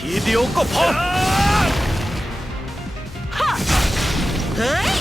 ทีเดียวก็พอเฮ้ย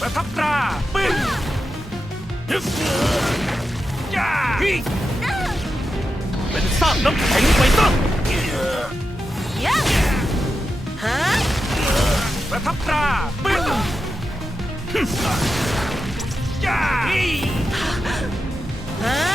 ประทับตราปึ้งยึกย่าเป็นซากน้ำแข็งไปซะยะฮะประทับตราปึ้งย่าฮะ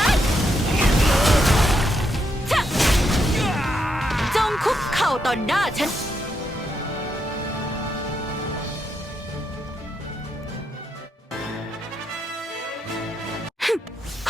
าต่อหน้าฉัน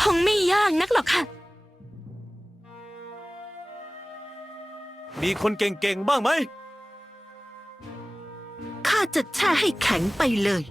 คงไม่ยากนักหรอกค่ะ มีคนเก่งๆ บ้างไหม ข้าจะแช่ให้แข็งไปเลย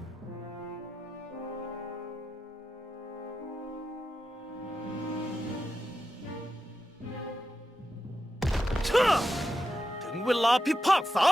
ลาพิพากษา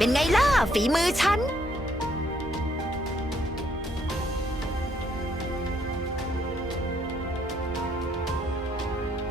เป็นไงล่ะ ฝีมือฉัน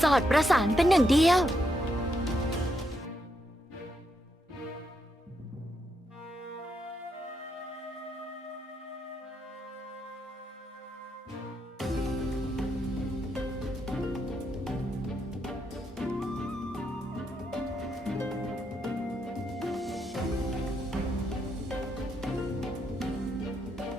สอดประสานเป็นหนึ่งเดียว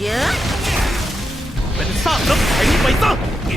เยอะ เป็นซากน้ำแข็งไปซะอี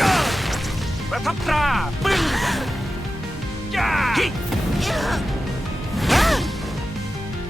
ยะประทับตราปึ้งย่า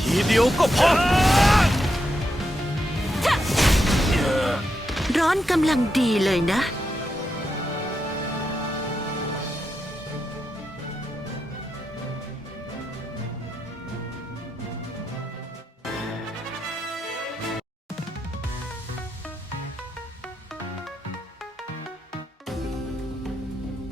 ทีเดียวก็พอ ร้อนกำลังดีเลยนะ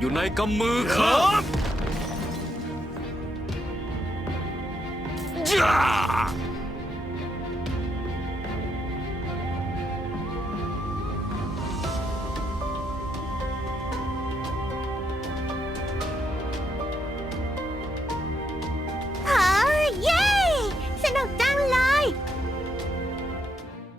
อยู่ในกำมือข้าย่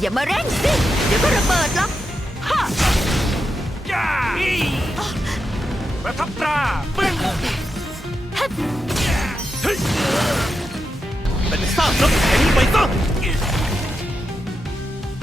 อย่ามาเร่งสิ เดี๋ยวก็ระเบิดหรอกฮะย่าอีประทับตราปึ้งเฮ้ยเป็นซากน้ำแข็งไปซะ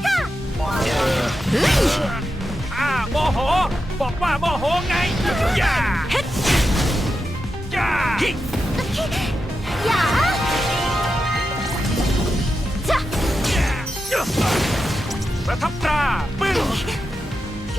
เฮ้ยอ่าโมโห บอกว่าโมโหไงย่าเฮ็ดย่าอย่า ประทับตราปึ้ง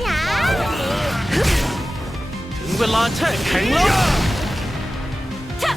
อย่าถึงเวลาแช่แข็งแล้วจ้ะ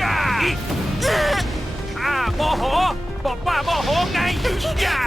ย่าอ่าโมโห บอกว่าโมโหไงย่า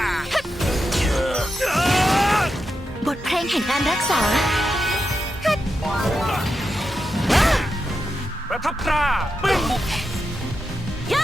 บทเพลงแห่งการรักษา ประทับตราปึ้งย่า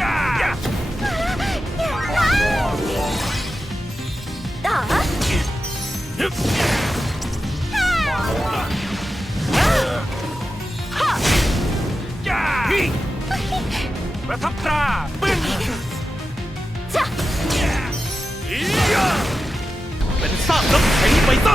ย่า ประทับตราปึ้งจ้ะอียาเป็นซากน้ำแข็งไปซะ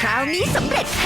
คราวนี้สำเร็จแ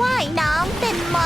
ว่ายน้ำเป็นไหม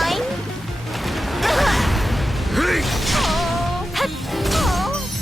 ฮั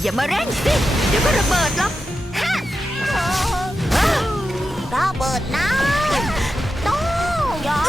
อย่ามาเร่งสิ เดี๋ยวก็ระเบิดหรอกระเบิดน้โต้ยอ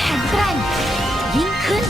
แข็งแกร่งยิ่งขึ้น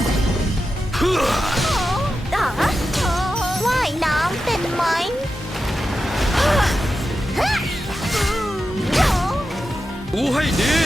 ดูให้ดี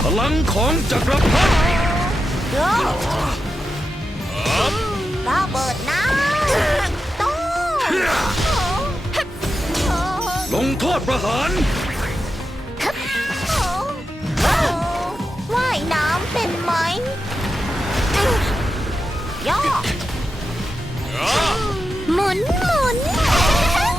พลังของจักรพรรดิโยระเบิดน้ำตู้ลงโทษประหารว่ายน้ำเป็นไหมย่อหมุน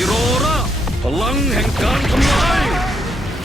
สิโรราพลังแห่งการทำลาย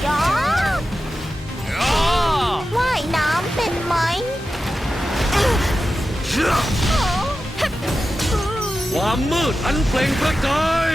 ย่อว่ายน้ำเป็นไหมความมืดอันเปล่งประกาย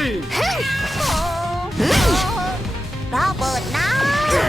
ระเบิดน้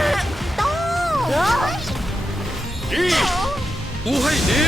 ำตู้อีดูให้ดี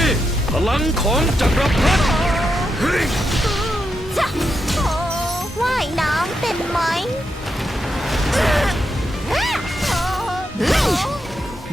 พลังของจักรพรรดิ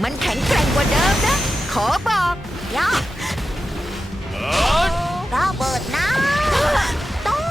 มันแข็งแกร่งกว่าเดิมนะ ขอบอกย่าระเบิดน้ำตู้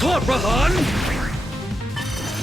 โทษประหาร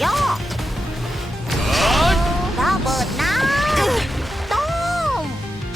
ย่อระเบิดน้ำตู้ม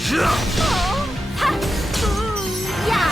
เชื่ออย่า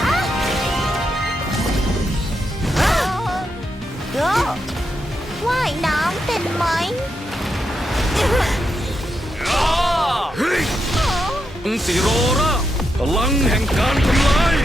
โยว่ายน้ำเป็นไหมเฮ้ยสิโรราพลังแห่งการทำลาย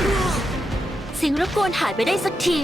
สิ่งรบกวนหายไปได้สักที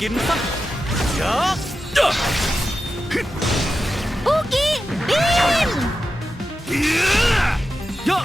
กินซะเยอะย่าบุกี้บีมเยอะ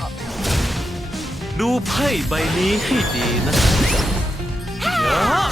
ดูไพ่ใบนี้ให้ดีนะเยอะ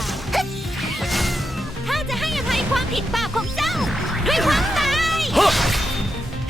ข้าจะให้อภัยความผิดบาปของเจ้า ด้วยความตายฮะ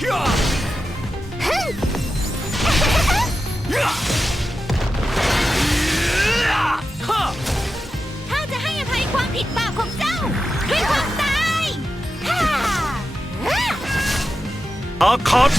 ย่าย่ อาคัต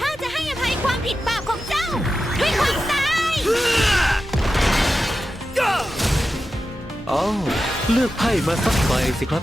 ข้าจะให้อภัยความผิดบาปของเจ้า ด้วยความตายย่าเอ้าเลือกไพ่มาสักใบสิครับ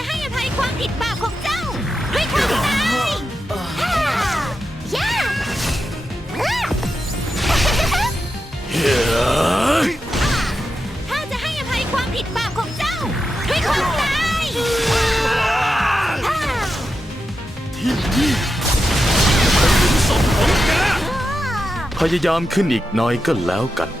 พยายามขึ้นอีกหน้อยก็แล้วกัน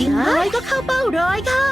ยิงร้อยก็เข้าเป้าร้อยค่ะ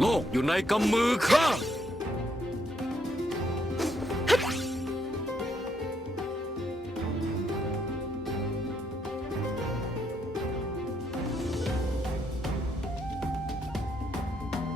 โลกอยู่ในกำมือข้า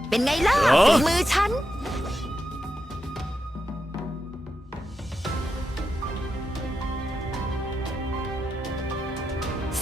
เป็นไงล่ะเหรอ ฝีมือฉัน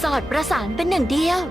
สอดประสานเป็นหนึ่งเดียว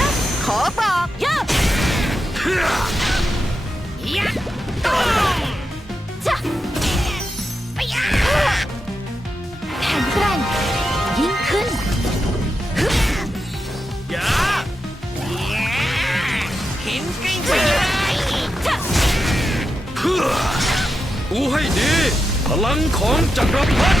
ลังของจักรพรรดิ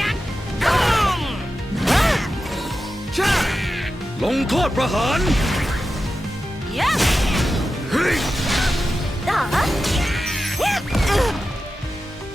ยักชาลงโทษประหารยักเฮ้ยด่า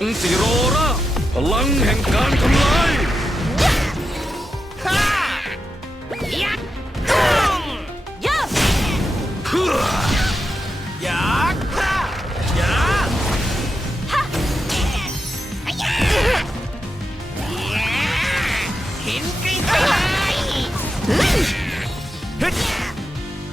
องค์สิโรราพลังแห่งการทำลาย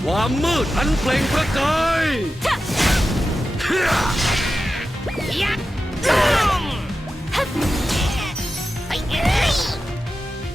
ความมืดอันเปล่งประกายยัด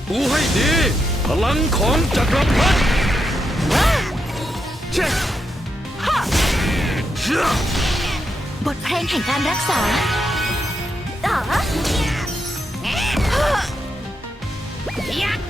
ดูให้ดี พลังของจักรพรรดิเช็คบทเพลงแห่งการรักษาต่อยักษ์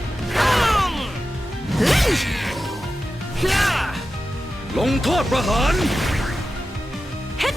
Yeah! ลงโทษประหารเฮ็ด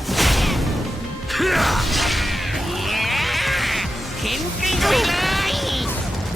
เห็นกลิ้งไปเลย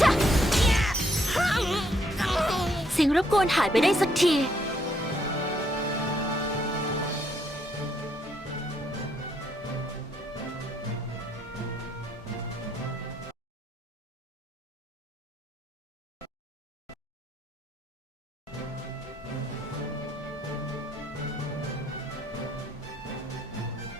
จ้ะเสียงรบกวนหายไปได้สักที